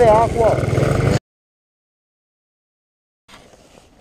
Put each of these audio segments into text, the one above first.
Fiale acqua.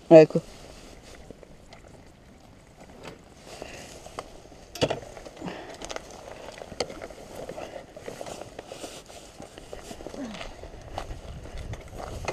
Ecco.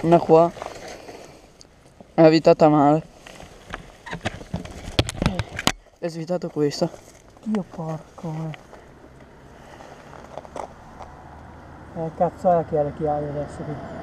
Una qua. È avvitata male. È svitato questa. Dio porco. Eh, capturare che era chiave adesso qui.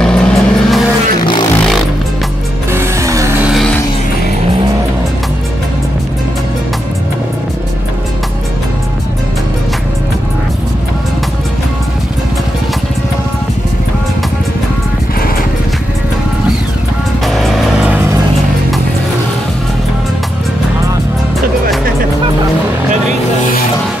É né? 30.